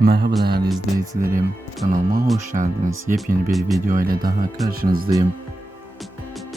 Merhaba değerli izleyicilerim. Kanalıma hoş geldiniz. Yepyeni bir video ile daha karşınızdayım.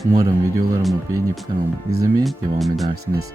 Umarım videolarımı beğenip kanalımı izlemeye devam edersiniz.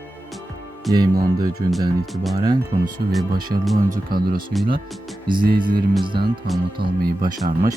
Yayınlandığı günden itibaren konusu ve başarılı oyuncu kadrosuyla izleyicilerimizden tanıt almayı başarmış.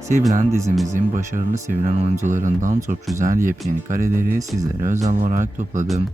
Sevilen dizimizin başarılı sevilen oyuncularından çok güzel yepyeni kareleri sizlere özel olarak topladım.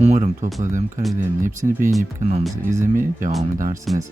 Umarım topladığım karelerin hepsini beğenip kanalımızı izlemeye devam edersiniz.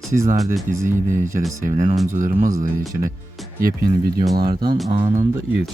Sizler de dizi ile ilgili sevilen oyuncularımızla ilgili yepyeni videolardan anında ilk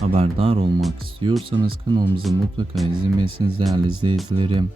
haberdar olmak istiyorsanız kanalımızı mutlaka izlemesiniz değerli izleyicilerim.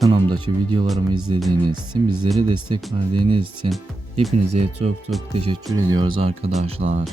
Kanalımdaki videolarımı izlediğiniz için bizlere destek verdiğiniz için hepinize çok çok teşekkür ediyoruz arkadaşlar.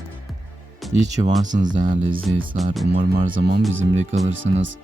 İyi ki varsınız değerli izleyiciler. Umarım her zaman bizimle kalırsınız.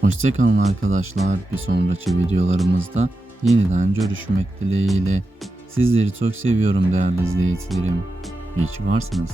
Hoşçakalın arkadaşlar. Bir sonraki videolarımızda yeniden görüşmek dileğiyle. Sizleri çok seviyorum değerli izleyicilerim. İyi ki varsınız.